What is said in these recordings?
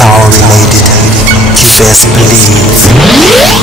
all related. You best believe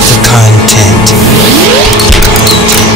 the content.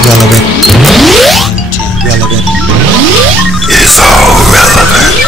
Relevant. Relevant. is all relevant.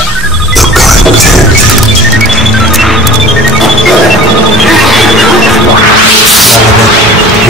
The content.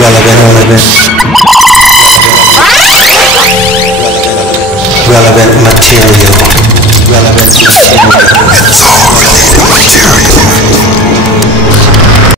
Relevant. Relevant. Relevant. Relevant material. Relevant material.